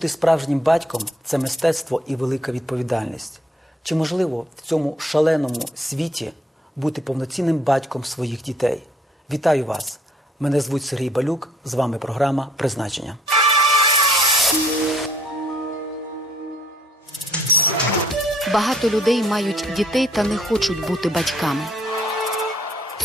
Бути справжнім батьком це мистецтво і велика відповідальність. Чи можливо в цьому шаленому світі бути повноцінним батьком своїх дітей? Вітаю вас! Мене звуть Сергій Балюк. З вами програма Призначення. Багато людей мають дітей та не хочуть бути батьками.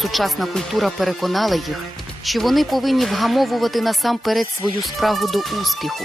Сучасна культура переконала їх, що вони повинні вгамовувати насамперед свою спрагу до успіху.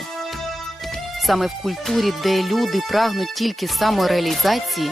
Саме в культурі, де люди прагнуть тільки самореалізації,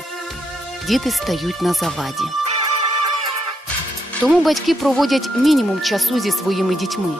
діти стають на заваді. Тому батьки проводять мінімум часу зі своїми дітьми,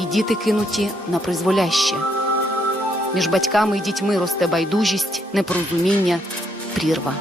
і діти кинуті на призволяще. Між батьками і дітьми росте байдужість, непорозуміння, прірва.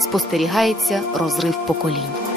Спостерігається розрив поколінь.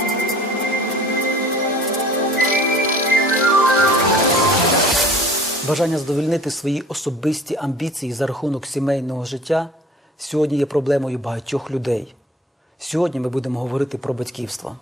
Бажання задовольнити свої особисті амбіції за рахунок сімейного життя сьогодні є проблемою багатьох людей. Сьогодні ми будемо говорити про батьківство.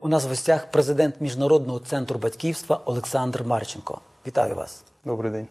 У нас в гостях президент Міжнародного центру батьківства Олександр Марченко. Вітаю вас. Добрий день.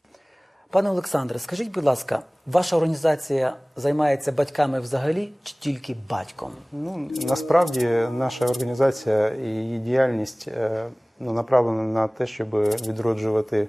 Пане Олександре, скажіть, будь ласка, ваша організація займається батьками взагалі чи тільки батьком? Ну насправді наша організація і її діяльність е, ну, направлена на те, щоб відроджувати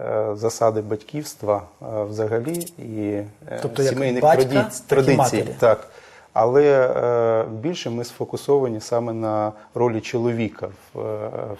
е, засади батьківства е, взагалі і Тобто як сімейних батька, традиц- так і традицій. матері. Так. Але більше ми сфокусовані саме на ролі чоловіка в,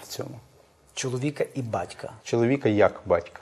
в цьому. Чоловіка і батька. Чоловіка як батька.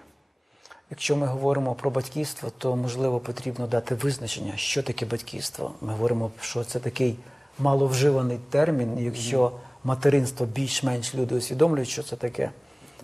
Якщо ми говоримо про батьківство, то можливо потрібно дати визначення, що таке батьківство. Ми говоримо, що це такий маловживаний термін. Якщо материнство більш-менш люди усвідомлюють, що це таке,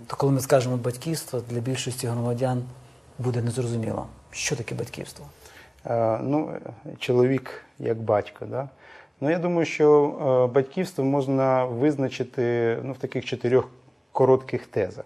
то коли ми скажемо батьківство, для більшості громадян буде незрозуміло, що таке батьківство. Е, Ну, чоловік як батько. Да? Ну, я думаю, що е, батьківство можна визначити ну, в таких чотирьох коротких тезах.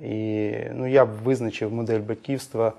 І ну, я б визначив модель батьківства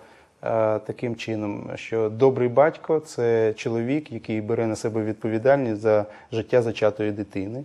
е, таким чином, що добрий батько це чоловік, який бере на себе відповідальність за життя зачатої дитини.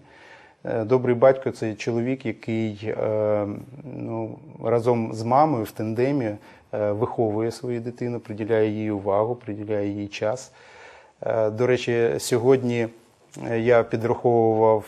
Е, Добрий батько це чоловік, який е, ну, разом з мамою в тандемі е, виховує свою дитину, приділяє їй увагу, приділяє їй час. До речі, сьогодні я підраховував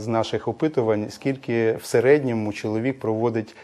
з наших опитувань, скільки в середньому чоловік проводить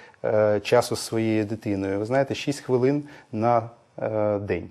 часу з своєю дитиною. Ви знаєте, 6 хвилин на е, день.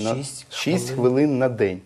На- Шість шість хвилин. хвилин на день.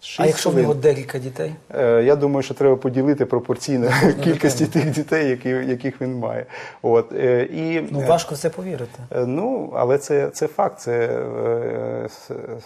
А Шість якщо в нього декілька дітей? Е, Я думаю, що треба поділити пропорційно кількості тих дітей, які, яких він має. От, е, і, Ну е, важко в це повірити. Ну, але це, це факт, це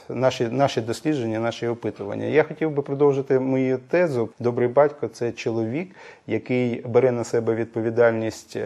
наші, наші дослідження, наші опитування. Я хотів би продовжити мою тезу. Добрий батько це чоловік, який бере на себе відповідальність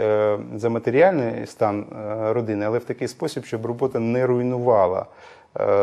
за матеріальний стан родини, але в такий спосіб, щоб робота не руйнувала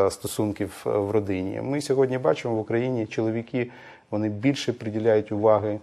стосунків в родині. Ми сьогодні бачимо в Україні чоловіки, вони більше приділяють уваги.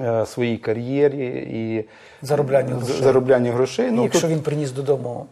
е, Своїй кар'єрі і Зароблянню грошей. зароблянню грошей. Ну, якщо тут- він приніс додому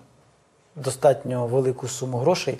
достатньо велику суму грошей,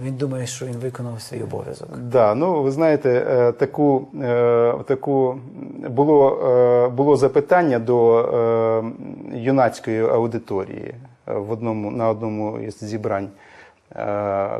він думає, що він виконав свій обов'язок. Да, ну ви знаєте, е, таку, е, таку було, е, було запитання до е, юнацької аудиторії е, в одному, на одному із зібрань е,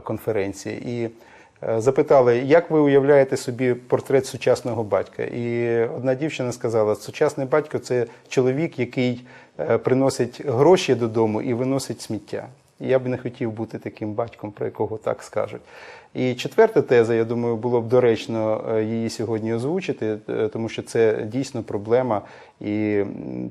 конференції. І е, запитали, як ви уявляєте собі портрет сучасного батька? І одна дівчина сказала, сучасний батько це чоловік, який е, приносить гроші додому і виносить сміття. Я б не хотів бути таким батьком, про якого так скажуть. І четверта теза, я думаю, було б доречно е, її сьогодні озвучити, е, тому що це дійсно проблема. І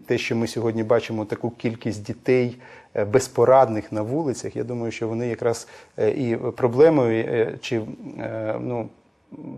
те, що ми сьогодні бачимо таку кількість дітей е, безпорадних на вулицях, я думаю, що вони якраз е, і проблемою е, чи е, ну.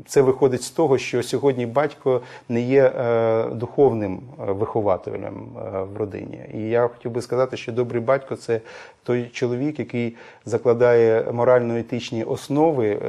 Це виходить з того, що сьогодні батько не є е, духовним е, вихователем е, в родині. І я хотів би сказати, що добрий батько це той чоловік, який закладає морально-етичні основи е,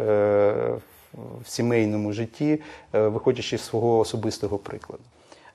в сімейному житті, е, виходячи з свого особистого прикладу.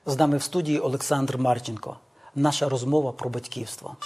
З нами в студії Олександр Марченко. Наша розмова про батьківство.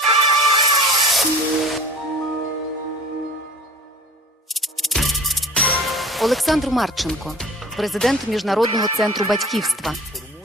Олександр Марченко, президент Міжнародного центру батьківства.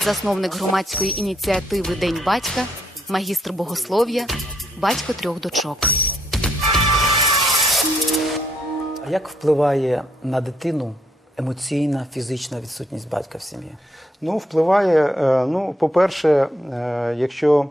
засновник громадської ініціативи День батька, магістр богослов'я, батько трьох дочок. А як впливає на дитину емоційна, фізична відсутність батька в сім'ї? Ну, впливає. е, Ну, по-перше, е, якщо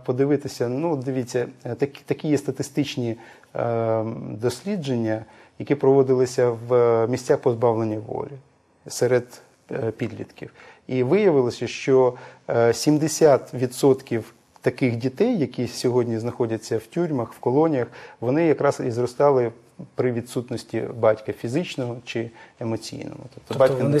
подивитися, ну дивіться, е, такі, такі є статистичні е, дослідження, які проводилися в е, місцях позбавлення волі серед е, підлітків. І виявилося, що е, 70% таких дітей, які сьогодні знаходяться в тюрмах, в колоніях, вони якраз і зростали при відсутності батька фізичного чи емоційного. Тобто батька вони було.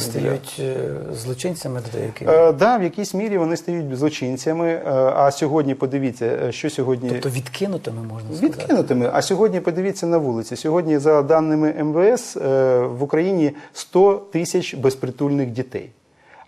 стають е, злочинцями до деяких? Е, да, в якійсь мірі вони стають злочинцями. е, А сьогодні подивіться, що сьогодні Тобто відкинутими можна сказати? відкинутими. А сьогодні подивіться на вулиці. Сьогодні, за даними МВС, в Україні 100 тисяч безпритульних дітей.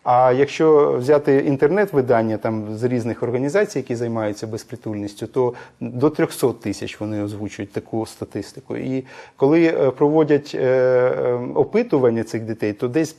А якщо взяти інтернет-видання там з різних організацій, які займаються безпритульністю, то до 300 тисяч вони озвучують таку статистику. І коли е, проводять е, е, опитування цих дітей, то десь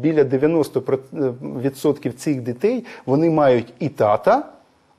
біля 90% цих дітей вони мають і тата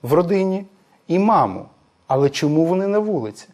в родині, і маму. Але чому вони на вулиці?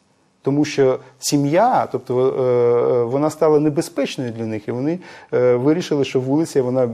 Тому що сім'я, тобто е, е, вона стала небезпечною для них, і вони е, вирішили, що вулиця вона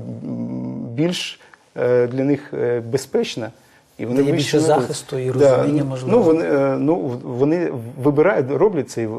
більш для них безпечна. І Дає більше захисту і розуміння, можливо. Ну вони, е, ну вони вибирають, роблять цей е,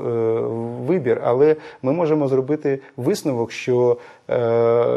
вибір, але ми можемо зробити висновок, що е,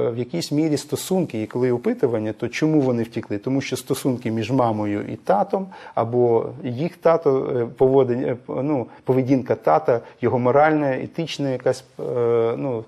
в якійсь мірі стосунки, і коли опитування, то чому вони втікли? Тому що стосунки між мамою і татом, або їх тато е, поводення, ну, поведінка тата, його моральна, етична якась е, ну.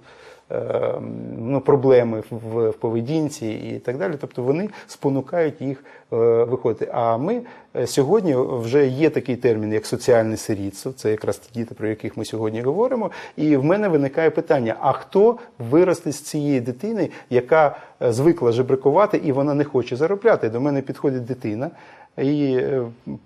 Е, Ну, проблеми в, в поведінці і так далі. Тобто вони спонукають їх е, виходити. А ми е, сьогодні вже є такий термін, як соціальне сирітство. Це якраз ті діти, про яких ми сьогодні говоримо. І в мене виникає питання: а хто виросте з цієї дитини, яка е, звикла жебракувати і вона не хоче заробляти? До мене підходить дитина. І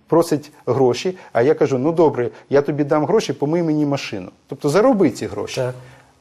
просить гроші, а я кажу: ну добре, я тобі дам гроші, помий мені машину. Тобто зароби ці гроші. Так.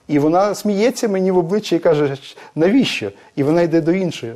І вона сміється мені в обличчя і каже, навіщо? І вона йде до іншої.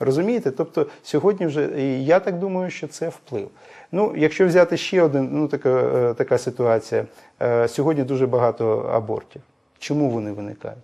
Розумієте? Тобто сьогодні вже я так думаю, що це вплив. Ну, якщо взяти ще один, ну така, е, така ситуація, Е, сьогодні дуже багато абортів. Чому вони виникають?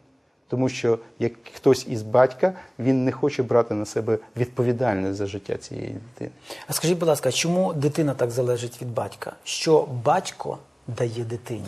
Тому що як хтось із батька він не хоче брати на себе відповідальність за життя цієї дитини. А скажіть, будь ласка, чому дитина так залежить від батька? Що батько дає дитині?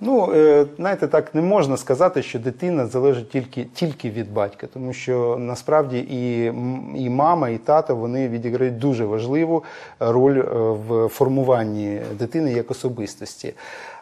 Ну, е, знаєте, так не можна сказати, що дитина залежить тільки, тільки від батька, тому що насправді і, і мама, і тато вони відіграють дуже важливу роль е, в формуванні дитини як особистості.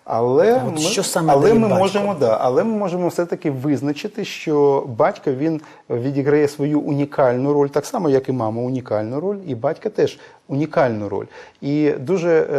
Але от ми, що саме але ми батько? можемо да, але ми можемо все-таки визначити, що батько він відіграє свою унікальну роль, так само, як і мама унікальну роль, і батька теж унікальну роль. І дуже е,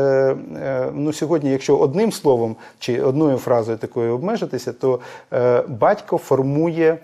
е, ну, сьогодні, якщо одним словом чи одною фразою такою обмежитися, то е, батько формує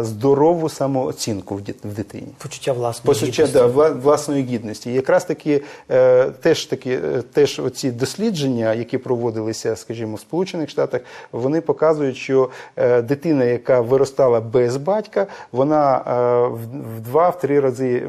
здорову самооцінку в, дитині. Почуття власної Почуття гідності. да, власної гідності. І якраз таки е, теж таки е, теж оці дослідження, які проводилися, скажімо, в Сполучених Штатах, вони показують, що е, дитина, яка виростала без батька, вона е, в, в два-в три рази е,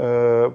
е,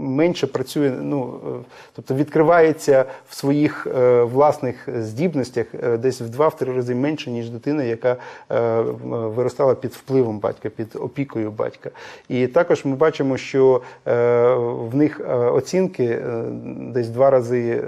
менше працює, ну е, тобто відкривається в своїх е, власних здібностях е, десь в два-в три рази менше, ніж дитина, яка е, м, виростала під впливом батька, під опікою батька. І також ми бачимо, що е, в них е, оцінки е, десь два рази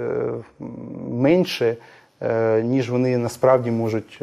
менше, ніж вони насправді можуть.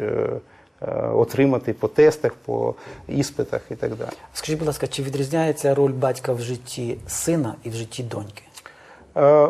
Отримати по тестах, по іспитах і так далі. Скажіть, будь ласка, чи відрізняється роль батька в житті сина і в житті доньки?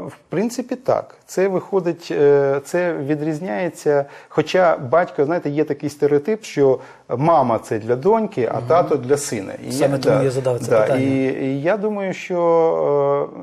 В принципі, так. Це виходить, е, це відрізняється. Хоча батько, знаєте, є такий стереотип, що мама це для доньки, а тато для сина. І Саме тому я задав це питання. І, і я думаю, що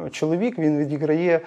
е, чоловік він відіграє е,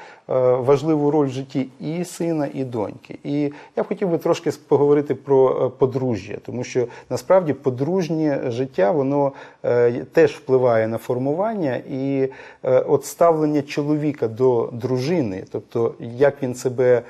важливу роль в житті і сина, і доньки. І я б хотів би трошки поговорити про е, подружжя, тому що насправді подружнє життя воно е, теж впливає на формування і е, от ставлення чоловіка до дружини, тобто як він себе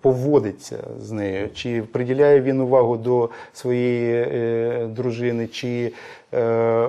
поводиться з нею, чи приділяє він увагу до своєї е, дружини, чи е, е,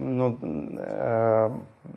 ну, е,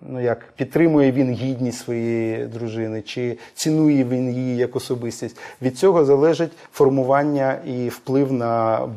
ну як підтримує він гідність своєї дружини, чи цінує він її як особистість. Від цього залежить формування і вплив на е,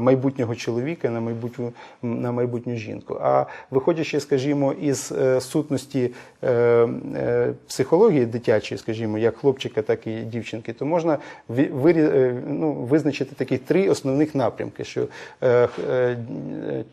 майбутнього чоловіка, на майбутню на майбутню жінку. А виходячи, скажімо, із е, сутності е, е, психології дитячої, скажімо, як хлопчика, так і дівчинки, то можна е, ну, визначити такі три основних напрямки: що е, е,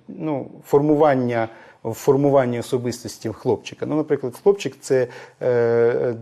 ну, формування в формуванні особистості хлопчика. Ну, наприклад, хлопчик це е,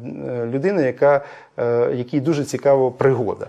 людина, яка, е, якій дуже цікава пригода.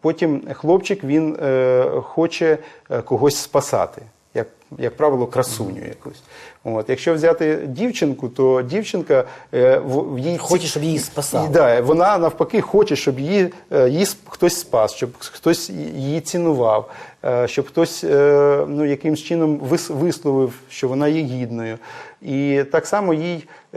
Потім хлопчик він е, хоче когось спасати, як, як правило, красуню якусь. От. Якщо взяти дівчинку, то дівчинка е, в, їй Хоче, щоб її спасали. Да, вона навпаки хоче, щоб її, е, її хтось спас, щоб хтось її цінував, е, щоб хтось е, ну, якимсь чином висловив, що вона є гідною. І так само їй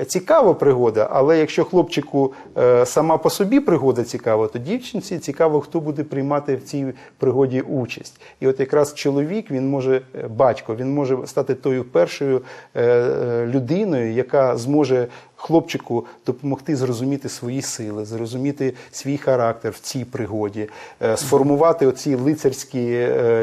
цікава пригода, але якщо хлопчику е, сама по собі пригода цікава, то дівчинці цікаво, хто буде приймати в цій пригоді участь. І от якраз чоловік, він може, батько, він може стати тою першою е, е, людиною, яка зможе хлопчику допомогти зрозуміти свої сили, зрозуміти свій характер в цій пригоді, е, сформувати оці лицарські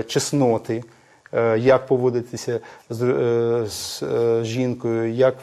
чесноти. Е, Як поводитися з, е, з е, жінкою, як,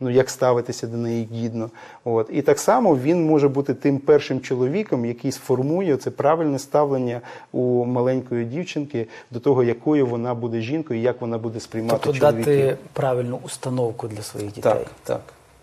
ну, як ставитися до неї гідно. От. І так само він може бути тим першим чоловіком, який сформує це правильне ставлення у маленької дівчинки до того, якою вона буде жінкою, як вона буде сприймати Тобто чоловіків. дати правильну установку для своїх дітей. Так, так,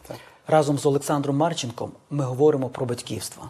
так. Разом з Олександром Марченком ми говоримо про батьківство.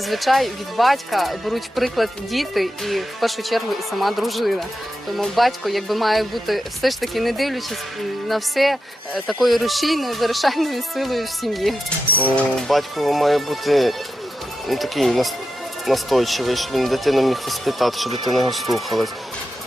Зазвичай від батька беруть приклад діти і в першу чергу і сама дружина. Тому батько якби має бути все ж таки, не дивлячись на все, е, такою рушійною вирішальною силою в сім'ї. Ну, батько має бути ну, такий настойчивий, щоб він дитину міг воспитати, щоб дитина його слухалась.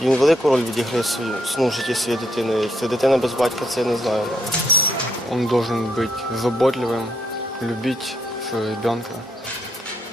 І він велику роль відіграє в свою- в житті своєї дитини. Це дитина без батька, це я не знаю. Он должен быть заботливым, любить своего ребенка,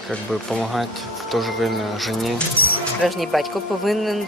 как бы помогать в то же время жене. Справжній батько повинен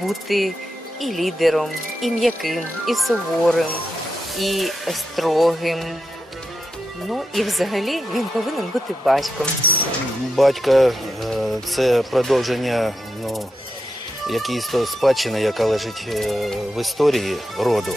бути і лідером, і м'яким, і суворим, і строгим. Ну і взагалі він повинен бути батьком. Батька е, це продовження ну, якоїсь то спадщини, яка лежить е, в історії роду.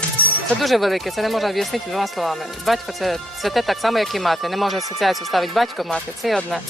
Це дуже велике, це не можна об'яснити двома словами. Батько це, це те так само, як і мати. Не може асоціацію ставити батько, мати. Це одне.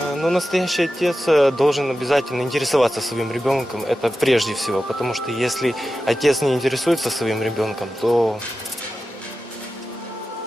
Э, Но настоящий отец э, должен обязательно интересоваться своим ребенком. Это прежде всего, потому что если отец не интересуется своим ребенком, то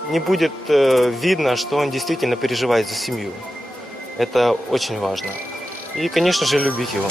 не будет э, видно, что он действительно переживает за семью. Это очень важно. И, звісно ж, любіть його.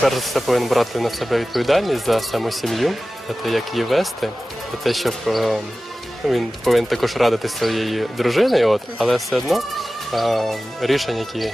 перш за все повинен брати на себе відповідальність за саму сім'ю, за те, як її вести, за те, щоб е, ну, він повинен також радити своєю дружиною, от, але все одно е, рішення, які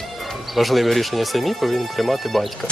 важливі рішення сім'ї, повинен приймати батько.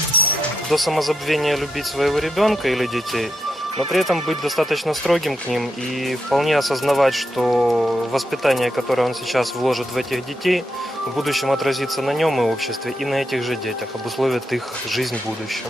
До самозабвіння любіть свого ребенка або детей, но при этом быть достаточно строгим к ним и вполне осознавать, что воспитание, которое он сейчас вложит в этих детей, в будущем отразится на нем и обществе, и на этих же детях, обусловит их жизнь в будущем.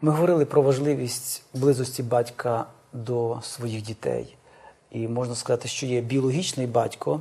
Ми говорили про важливість близості батька до своїх дітей. І можна сказати, що є біологічний батько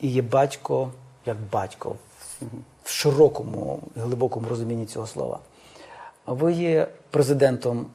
і є батько як батько в широкому глибокому розумінні цього слова. Ви є президентом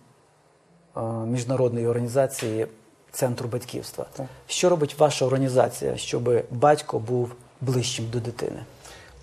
е, міжнародної організації Центру батьківства. Що робить ваша організація, щоб батько був ближчим до дитини?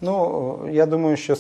Ну, я думаю, що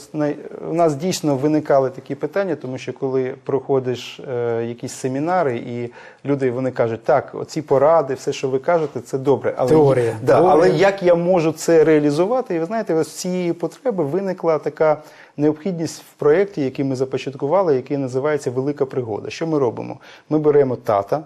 у нас дійсно виникали такі питання, тому що коли проходиш е, якісь семінари, і люди вони кажуть, так, оці поради, все, що ви кажете, це добре. Але, Теорія. Да, Теорія. але як я можу це реалізувати? І ви знаєте, з цієї потреби виникла така необхідність в проєкті, який ми започаткували, який називається Велика пригода. Що ми робимо? Ми беремо тата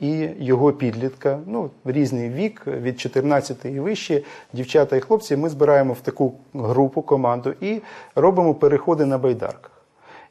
і його підлітка, ну різний вік, від 14 і вище, дівчата і хлопці. Ми збираємо в таку групу, команду і робимо переходи на байдарках.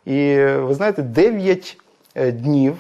І ви знаєте, 9 е, днів.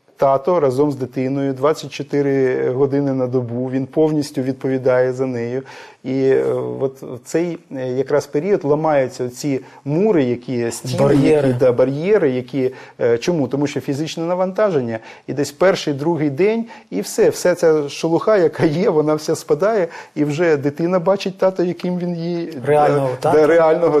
Тато разом з дитиною 24 години на добу. Він повністю відповідає за нею. І е, от в цей е, якраз період ламаються ці мури, які стіни, Бар'єри. які да, бар'єри, які е, чому? Тому що фізичне навантаження, і десь перший, другий день, і все, все ця шелуха, яка є, вона вся спадає, і вже дитина бачить тато, яким він є Реального да, тата. да, реального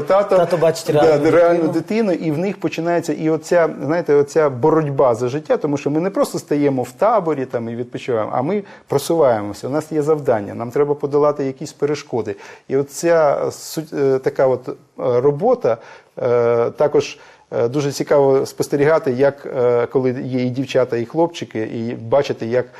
тата, Тато бачить реальну да, реальну дитину. дитину, і в них починається і оця, знаєте, оця боротьба за життя, тому що ми не просто стаємо в таборі там і відпочиваємо, а ми просуваємося. У нас є завдання, нам треба подолати якісь перешкоди. І оця суть- е, така от е, робота е, також. Е, Дуже цікаво спостерігати, як е, коли є і дівчата, і хлопчики, і бачити, як е,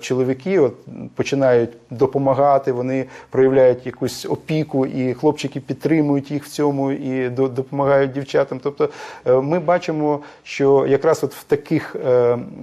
чоловіки от, починають допомагати, вони проявляють якусь опіку, і хлопчики підтримують їх в цьому і до- допомагають дівчатам. Тобто ми бачимо, що якраз от в таких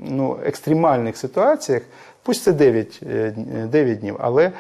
ну, екстремальних ситуаціях. Пусть це 9, е, 9 днів, але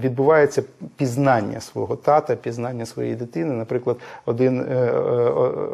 відбувається пізнання свого тата, пізнання своєї дитини. Наприклад, один, е, е,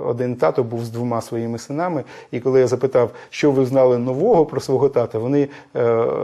один тато був з двома своїми синами, і коли я запитав, що ви знали нового про свого тата, вони е,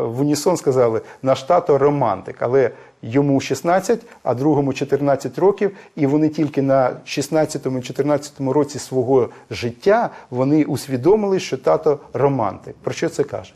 в унісон сказали: наш тато романтик, але йому 16, а другому 14 років, і вони тільки на 16-14 році свого життя вони усвідомили, що тато романтик. Про що це каже?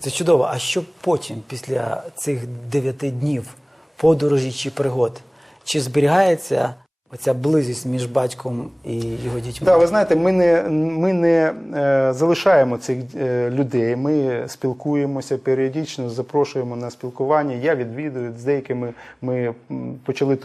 Це чудово. А що потім, після цих дев'яти днів подорожі чи пригод? Чи зберігається оця близість між батьком і його дітьми? Так, ви знаєте, ми не, ми не е, залишаємо цих е, людей. Ми спілкуємося періодично, запрошуємо на спілкування. Я відвідую з деякими. Ми почали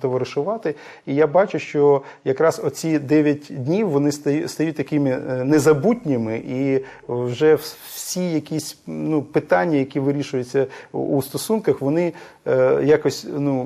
товаришувати, і я бачу, що якраз оці 9 днів вони стають, такими е, незабутніми, і вже всі якісь ну, питання, які вирішуються у- стосунках, вони е, якось ну,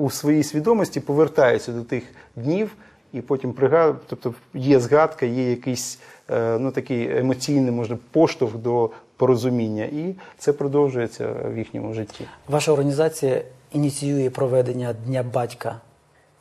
у своїй свідомості повертаються до тих днів і потім пригадують, тобто є згадка, є якийсь е, ну, такий емоційний може, поштовх до порозуміння, і це продовжується в їхньому житті. Ваша організація ініціює проведення Дня батька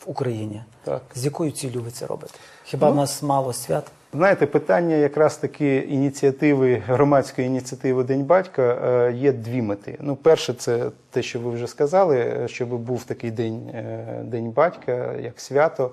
в Україні. Так. З якою ціллю ви це робите? Хіба в нас мало свят? Знаєте, питання якраз таки ініціативи, громадської ініціативи День батька е, є дві мети. Ну, перше, це те, що ви вже сказали, е, щоб був такий день, е, день батька, як свято.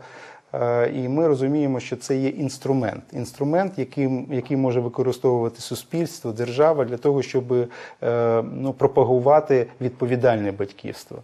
І ми розуміємо, що це є інструмент, інструмент, яким, який може використовувати суспільство, держава для того, щоб ну, пропагувати відповідальне батьківство.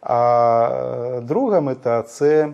А друга мета це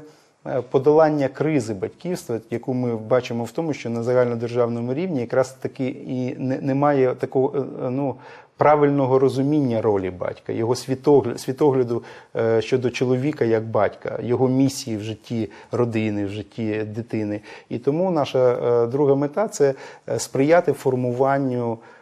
подолання кризи батьківства, яку ми бачимо в тому, що на загальнодержавному рівні якраз таки і немає такого е, е, ну, правильного розуміння ролі батька, його світогляду, світогляду е, щодо чоловіка як батька, його місії в житті родини, в житті дитини. І тому наша е, друга мета це е, сприяти формуванню е,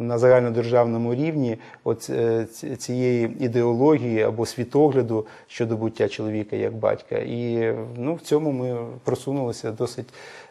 на загальнодержавному рівні от е, цієї ідеології або світогляду щодо буття чоловіка як батька. І ну, в цьому ми просунулися досить,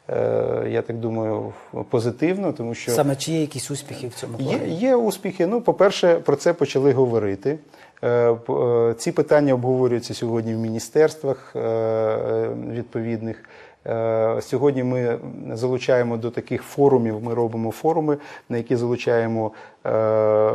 е, я так думаю, позитивно, тому що Саме чи є якісь успіхи в цьому Є, плані? є успіхи. Ну, по-перше, про це почали говорити. Е, е, Ці питання обговорюються сьогодні в міністерствах е, відповідних. Е, Сьогодні ми залучаємо до таких форумів. Ми робимо форуми, на які залучаємо е,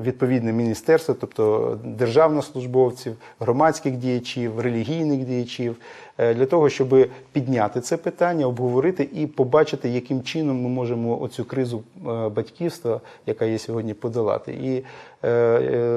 відповідне міністерство, тобто державних службовців, громадських діячів, релігійних діячів, е, для того, щоб підняти це питання, обговорити і побачити, яким чином ми можемо оцю кризу батьківства, яка є сьогодні, подолати. І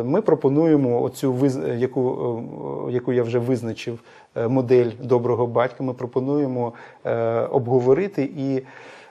ми пропонуємо оцю яку, яку я вже визначив модель доброго батька. Ми пропонуємо е, обговорити і.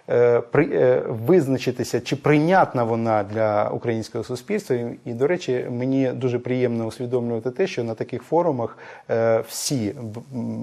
е, е, Визначитися, чи прийнятна вона для українського суспільства, І- до речі, мені дуже приємно усвідомлювати те, що на таких форумах е, всі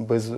без е,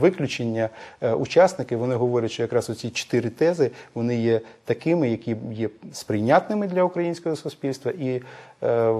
виключення е, учасники вони говорять, що якраз оці чотири тези вони є такими, які є сприйнятними для українського суспільства і е,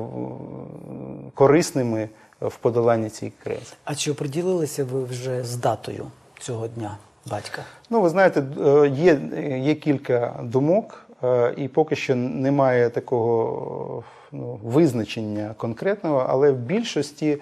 корисними в подоланні цієї кризи. А чи оприділилися ви вже з датою цього дня батька? Ну, ви знаєте, е, є, є кілька думок, е, і поки що немає такого ну, визначення конкретного, але в більшості,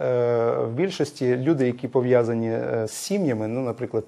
е, в більшості люди, які пов'язані з сім'ями, ну, наприклад,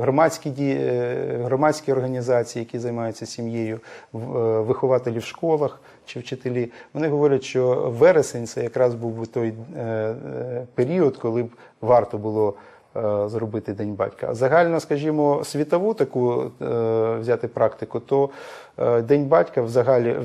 громадські, ді- е, громадські організації, які займаються сім'єю, е, вихователі в школах чи вчителі, вони говорять, що вересень це якраз був би той е, е, період, коли б варто було е, зробити День батька. Загально, скажімо, світову таку е, взяти практику, то е, День батька взагалі,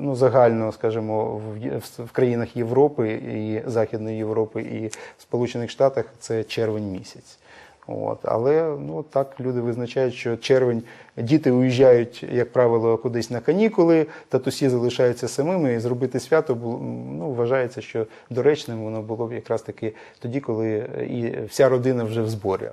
ну, загально, скажімо, в країнах Європи і Західної Європи і Сполучених Штатах це червень місяць. От. Але ну, так люди визначають, що червень діти уїжджають, як правило, кудись на канікули, татусі залишаються самими, і зробити свято ну, вважається, що доречним воно було б якраз таки тоді, коли і вся родина вже в зборі.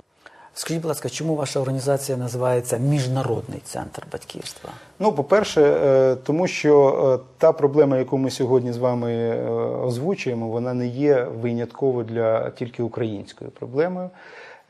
Скажіть, будь ласка, чому ваша організація називається Міжнародний центр батьківства? Ну, по-перше, е, тому що е, та проблема, яку ми сьогодні з вами е, озвучуємо, вона не є винятково для тільки українською проблемою.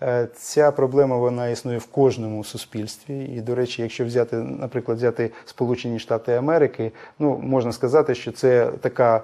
Е, Ця проблема вона існує в кожному суспільстві. І, до речі, якщо взяти, наприклад, взяти Сполучені Штати Америки, ну можна сказати, що це така е,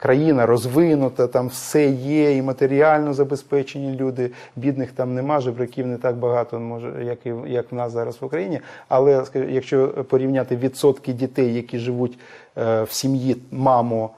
країна розвинута, там все є, і матеріально забезпечені люди. Бідних там нема, жебраків не так багато, може, як і як в нас зараз в Україні. Але якщо порівняти відсотки дітей, які живуть е, в сім'ї мамо.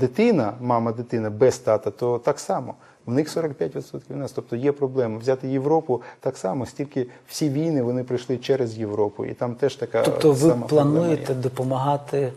Дитина, мама дитина без тата, то так само. В них 45% у нас. Тобто є проблема. Взяти Європу так само, стільки всі війни вони прийшли через Європу, і там теж така Тобто ви сама проблема плануєте є. допомагати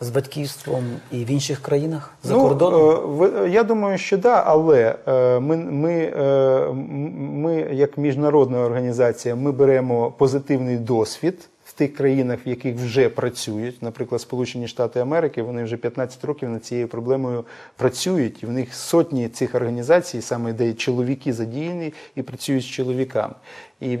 з батьківством і в інших країнах за ну, кордоном? е, Я думаю, що да, але е, ми, ми, е, ми, як міжнародна організація, ми беремо позитивний досвід в тих країнах, в яких вже працюють. Наприклад, Сполучені Штати Америки, вони вже 15 років над цією проблемою працюють. І в них сотні цих організацій, саме де чоловіки задіяні і працюють з чоловіками. І в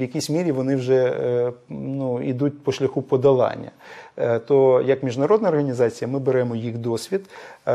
якійсь мірі вони вже е, ну, йдуть по шляху подолання. Е, То як міжнародна організація ми беремо їх досвід, е,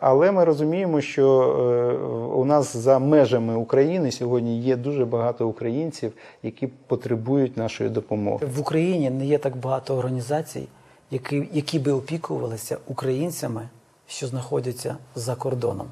але ми розуміємо, що е, у нас за межами України сьогодні є дуже багато українців, які потребують нашої допомоги. В Україні не є так багато організацій, які, які би опікувалися українцями, що знаходяться за кордоном.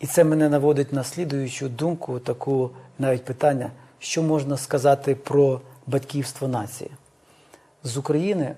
І це мене наводить на слідуючу думку, таку навіть питання, що можна сказати про батьківство нації. З України,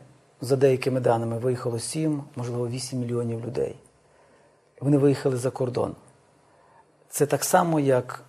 за деякими даними, виїхало 7, можливо, 8 мільйонів людей. Вони виїхали за кордон. Це так само, як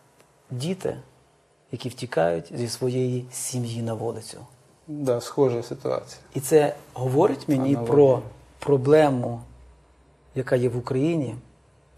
діти, які втікають зі своєї сім'ї на вулицю. Да, схожа ситуація. І це говорить мені Аналогія. про проблему, яка є в Україні,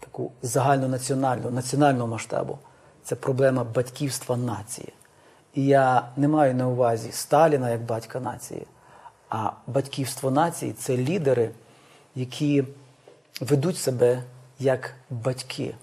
таку загальнонаціональну, національного масштабу. Це проблема батьківства нації. І я не маю на увазі Сталіна як батька нації, а батьківство нації це лідери, які ведуть себе як батьки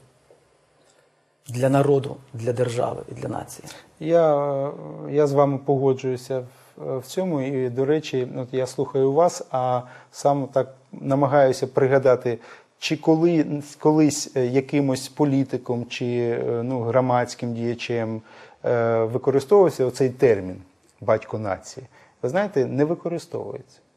для народу, для держави і для нації. Я, я з вами погоджуюся в, в цьому. І, до речі, от я слухаю вас, а сам так намагаюся пригадати, чи коли колись е, якимось політиком чи е, ну, громадським діячем е, використовувався оцей термін батько нації. Ви знаєте, не використовується.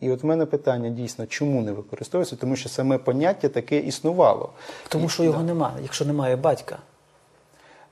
І от в мене питання дійсно, чому не використовується? Тому що саме поняття таке існувало. Тому що його немає, якщо немає батька.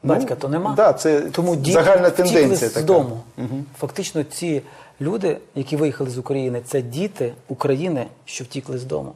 Ну, Батька то нема. да, це Тому діти загальна втікли тенденція з дому. Мгм. Фактично, ці люди, які виїхали з України, це діти України, що втікли з дому.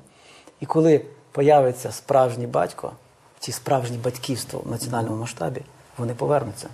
І коли появиться справжній батько, ці справжнє батьківство в національному масштабі, вони повернуться.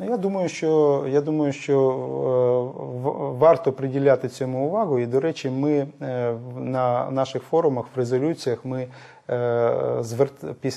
Ну, я думаю, що я думаю, що е, варто приділяти цьому увагу. І, до речі, ми е, на наших форумах в резолюціях ми е,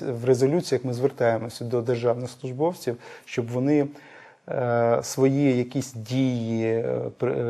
в резолюціях ми звертаємося до державних службовців, щоб вони свої якісь дії,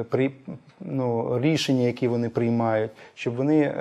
при, ну, рішення, які вони приймають, щоб вони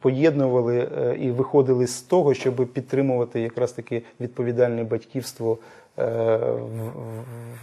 поєднували і виходили з того, щоб підтримувати якраз таки відповідальне батьківство в,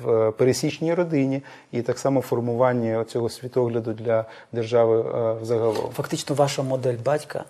в- пересічній родині і так само формування цього світогляду для держави е, взагалом. Фактично, ваша модель батька,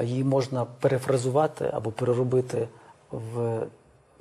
її можна перефразувати або переробити в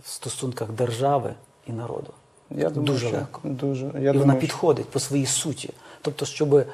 стосунках держави і народу. Я думаю, дуже що легко. Дуже, я і вона думаю, що- підходить по своїй суті. Тобто, щоб е,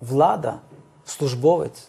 влада, службовець,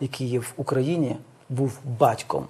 який є в Україні, був батьком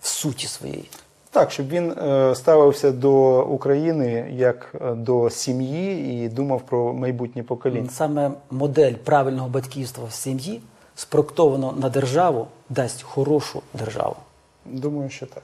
в суті своїй. Так, щоб він е, ставився до України як е, до сім'ї і думав про майбутнє покоління. Саме модель правильного батьківства в сім'ї спроектовано на державу дасть хорошу державу. Думаю, що так.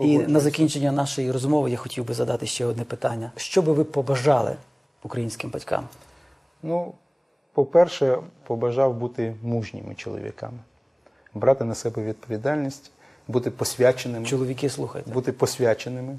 І на закінчення нашої розмови я хотів би задати ще одне питання: що би ви побажали українським батькам? Ну, по-перше, побажав бути мужніми чоловіками, брати на себе відповідальність, бути посвяченими. Чоловіки, слухайте. бути посвяченими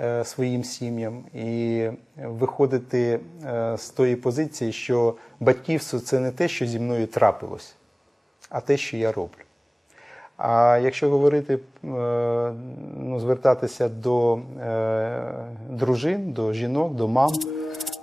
е, своїм сім'ям і виходити е, з тої позиції, що батьківство це не те, що зі мною трапилось, а те, що я роблю. А якщо говорити, е, ну, звертатися до е, дружин, до жінок, до мам,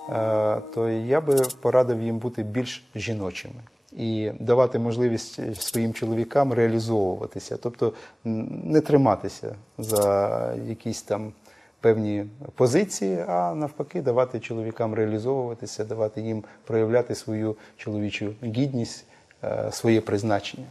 е, то я би порадив їм бути більш жіночими і давати можливість своїм чоловікам реалізовуватися, тобто не триматися за якісь там певні позиції, а навпаки, давати чоловікам реалізовуватися, давати їм проявляти свою чоловічу гідність, е, своє призначення.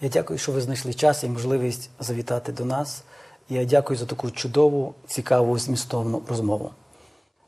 Я дякую, що ви знайшли час і можливість завітати до нас. Я дякую за таку чудову, цікаву, змістовну розмову.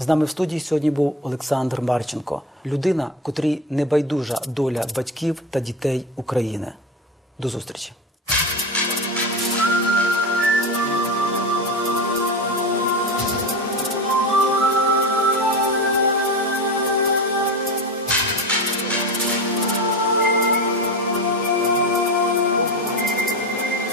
З нами в студії сьогодні був Олександр Марченко, людина, котрій небайдужа доля батьків та дітей України. До зустрічі!